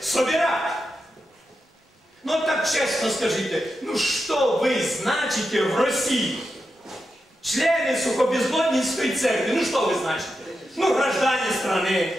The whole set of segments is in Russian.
собирать. Ну так честно скажите, ну что вы значите в России? Члены Сухобездонницкой церкви, ну что вы значите? Ну, граждане страны,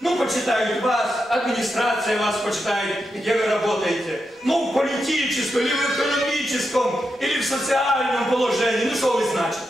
ну, почитают вас, администрация вас почитает, где вы работаете. Ну, в политическом, или в экономическом, или в социальном положении. Ну, что вы значите?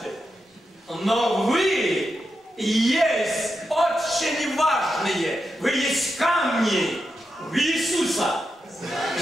Но вы есть очень важные. Вы есть камни в Иисуса.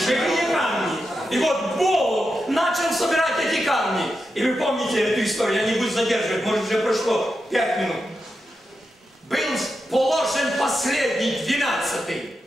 Живые камни. И вот Бог начал собирать эти камни. И вы помните эту историю, я не буду задерживать, может уже прошло пять минут. Был положен последний, двенадцатый,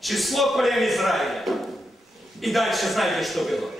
число колен Израиля. И дальше знаете, что было?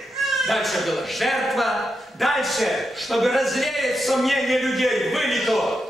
Дальше была жертва. Дальше, чтобы развеять сомнения людей, вылито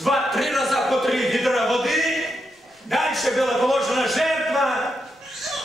два-три раза по три ведра воды. Дальше была положена жертва.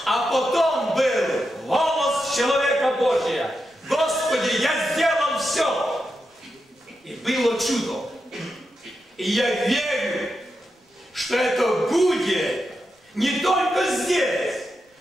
А потом был голос человека Божия. Господи, я сделал все. И было чудо. И я верю, что это будет не только здесь,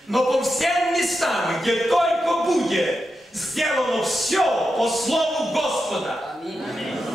но по всем местам, где только будет сделано все по слову Господа.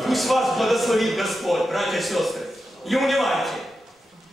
Пусть вас благословит Господь, братья и сестры. И внимайте,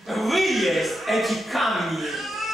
вы есть эти камни,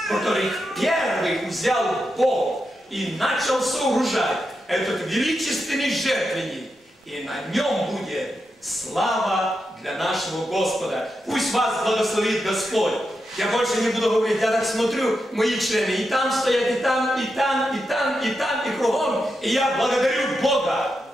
которых первый взял Бог и начал сооружать этот величественный жертвенник. И на нем будет слава для нашего Господа. Пусть вас благословит Господь. Я больше не буду говорить, я так смотрю, мои члены и там стоят, и там, и там, и там, и там, и кругом. И я благодарю Бога,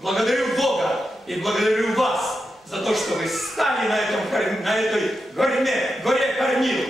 благодарю Бога и благодарю вас за то, что вы стали на, этом, на этой горе, горе Корнил.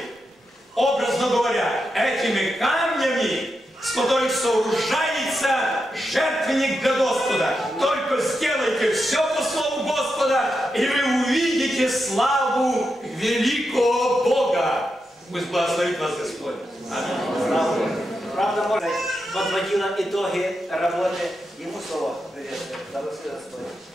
Образно говоря, этими камнями, с которых сооружается жертвенник для Господа. Только сделайте все по слову Господа, и вы увидите славу великого Бога. Пусть благословит вас Господь. Аминь. Правда, может, подводила итоги работы. Ему слово приветствую. Благослови Господь.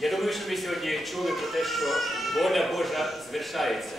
Я думаю, що ви сьогодні чули про те, що воля Божа звершається.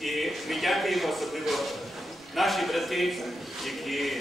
І ми дякуємо особливо наші брати, які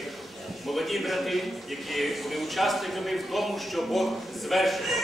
молоді брати, які були учасниками в тому, що Бог звершував.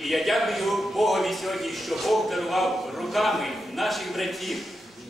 І я дякую Богові сьогодні, що Бог дарував руками наших братів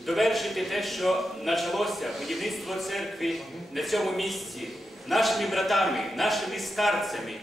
довершити те, що почалося будівництво церкви на цьому місці, нашими братами, нашими старцями,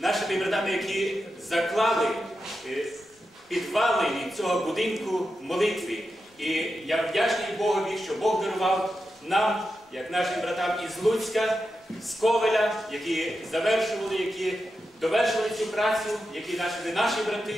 нашими братами, які заклали е, підвалини цього будинку молитви. І я вдячний Богові, що Бог дарував нам, як нашим братам із Луцька, з Ковеля, які завершували, які довершили цю працю, які наші, наші брати.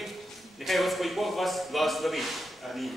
Нехай Господь Бог вас благословить. Амінь.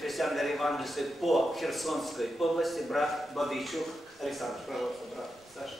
Христиан Веры Евангельской по Херсонской области, брат Бабичук Александр. Пожалуйста, брат Саша.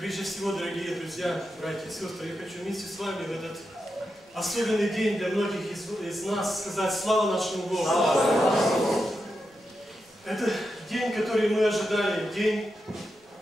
Прежде всего, дорогие друзья, братья и сестры, я хочу вместе с вами в этот особенный день для многих из, из нас сказать слава нашему Богу. Это день, который мы ожидали, день,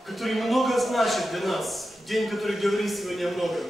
который много значит для нас, день, который говорит сегодня о многом.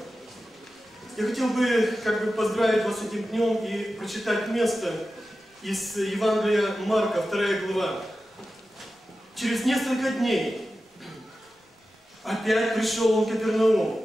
Я хотел бы как бы поздравить вас с этим днем и прочитать место из Евангелия Марка, 2 глава. Через несколько дней опять пришел он в Капернаум,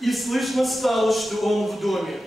и слышно стало, что он в доме.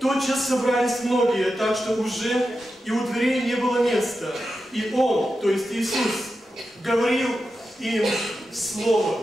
Тотчас собрались многие, так что уже и у дверей не было места. И он, то есть Иисус, говорил им слово.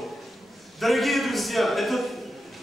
Дорогие друзья, этот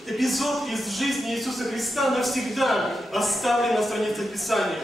эпизод из жизни Иисуса Христа навсегда оставлен на страницах Писания.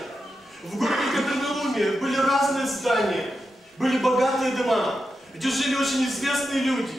В городе Капернауме были разные здания, были богатые дома, где жили очень известные люди,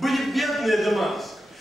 были бедные дома,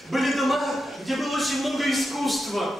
были дома, где было очень много искусства.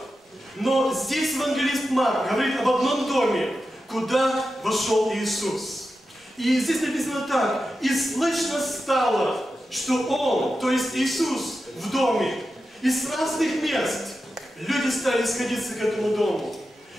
Но здесь евангелист Марк говорит об одном доме, куда вошел Иисус. И здесь написано так, и слышно стало, что Он, то есть Иисус, в доме. И с разных мест люди стали сходиться к этому дому.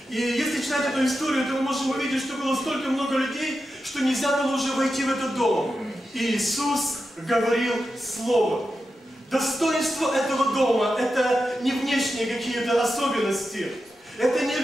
И если читать эту историю, то мы можем увидеть, что было столько много людей, что нельзя было уже войти в этот дом. И Иисус говорил Слово. Достоинство этого дома – это внешние какие-то особенности. Это не,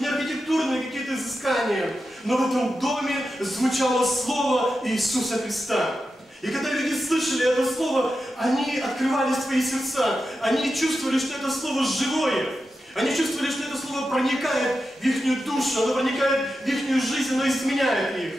не архитектурные какие-то изыскания, но в этом доме звучало слово Иисуса Христа. И когда люди слышали это слово, они открывали свои сердца, они чувствовали, что это слово живое. Они чувствовали, что это слово проникает в их душу, оно проникает в их жизнь, оно изменяет их.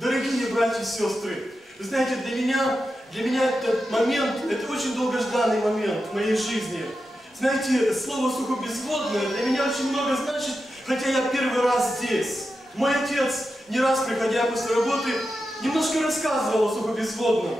Дорогие братья и сестры, вы знаете, для меня, для меня этот момент, это очень долгожданный момент в моей жизни. Знаете, слово сухобезводное для меня очень много значит, хотя я первый раз здесь. Мой отец, не раз приходя после работы, немножко рассказывал о сухобезводном.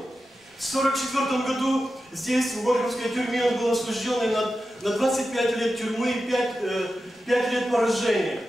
В 1944 году здесь, в Горьковской тюрьме, он был осужденный на, на 25 лет тюрьмы и 5, э, 5 лет поражения.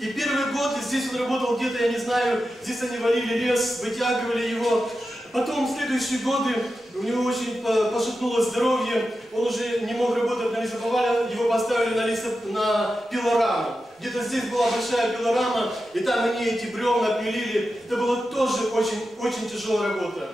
И первый год здесь он работал где-то, я не знаю, здесь они валили лес, вытягивали его. Потом в следующие годы у него очень по- пошатнуло здоровье, он уже не мог работать на лесоповале, его поставили на, лесо, на пилораму. Где-то здесь была большая пилорама, и там они эти бревна пилили. Это была тоже очень, очень тяжелая работа.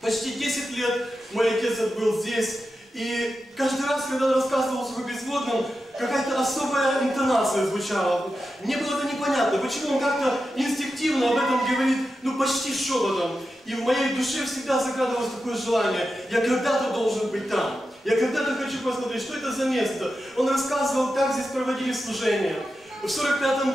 Почти 10 лет мой отец был здесь, и каждый раз, когда он рассказывал о сухобезводном, какая-то особая интонация звучала. Мне было это непонятно, почему он как-то инстинктивно об этом говорит, ну почти шепотом. И в моей душе всегда закрадывалось такое желание, я когда-то должен быть там. Я когда-то хочу посмотреть, что это за место. Он рассказывал, как здесь проводили служение. В 45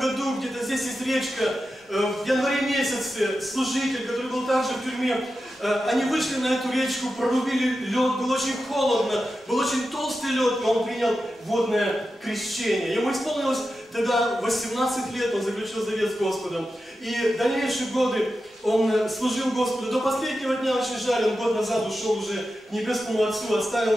году где-то здесь есть речка, э, в январе месяце служитель, который был также в тюрьме, э, они вышли на эту речку, прорубили лед, было очень холодно, был очень толстый лед, но он принял водное крещение. Ему исполнилось тогда 18 лет, он заключил завет с Господом. И дальнейшие годы он э, служил Господу. До последнего дня очень жаль, он год назад ушел уже к небесному Отцу, оставил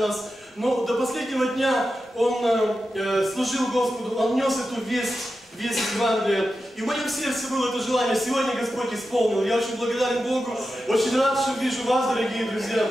нас. Но до последнего дня он э, э, служил Господу, он нес эту весть, весть Евангелия. И в моем сердце было это желание, сегодня Господь исполнил. Я очень благодарен Богу, очень рад, что вижу вас, дорогие друзья.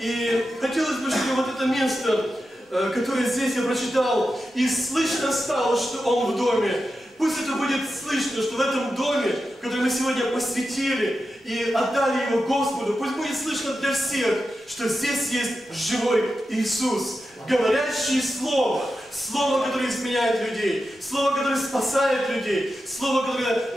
И хотелось бы, чтобы вот это место, э, которое здесь я прочитал, и слышно стало, что Он в доме. Пусть это будет слышно, что в этом доме, который мы сегодня посвятили и отдали его Господу, пусть будет слышно для всех, что здесь есть живой Иисус, говорящий Слово, Слово, которое изменяет людей, Слово, которое спасает людей, Слово, которое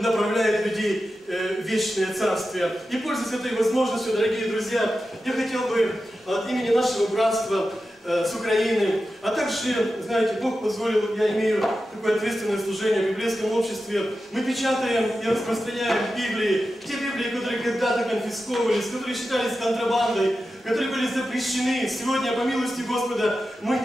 направляет людей э, в вечное царствие. И пользуясь этой возможностью, дорогие друзья, я хотел бы от имени нашего братства с Украины, а также, знаете, Бог позволил, я имею такое ответственное служение в библейском обществе. Мы печатаем и распространяем Библии, те Библии, которые когда-то конфисковывались, которые считались контрабандой, которые были запрещены. Сегодня, по милости Господа, мы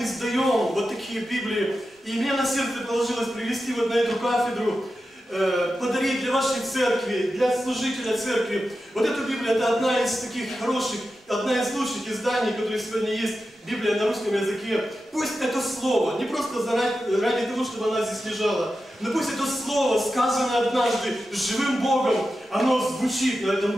издаем вот такие Библии. И мне на сердце положилось привести вот на эту кафедру э, подарить для вашей церкви, для служителя церкви. Вот эту Библию, это одна из таких хороших, одна из лучших изданий, которые сегодня есть, Библия на русском языке. Пусть это слово, не просто заради, ради того, чтобы она здесь лежала, но пусть это слово, сказанное однажды живым Богом, оно звучит на этом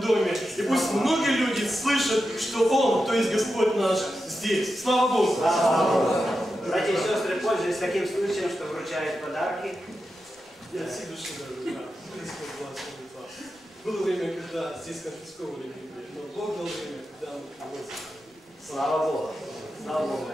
доме. И пусть многие люди слышат, что Он, то есть Господь наш, здесь. Слава Богу! Братья и сестры, пользуясь таким случаем, что вручают подарки, да. Было время, когда здесь конфисковывали Библию, но Бог дал время, когда мы привозим. слава Богу, слава Богу.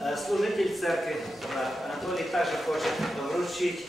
Э, Служитель церкви брат Анатолий также хочет вручить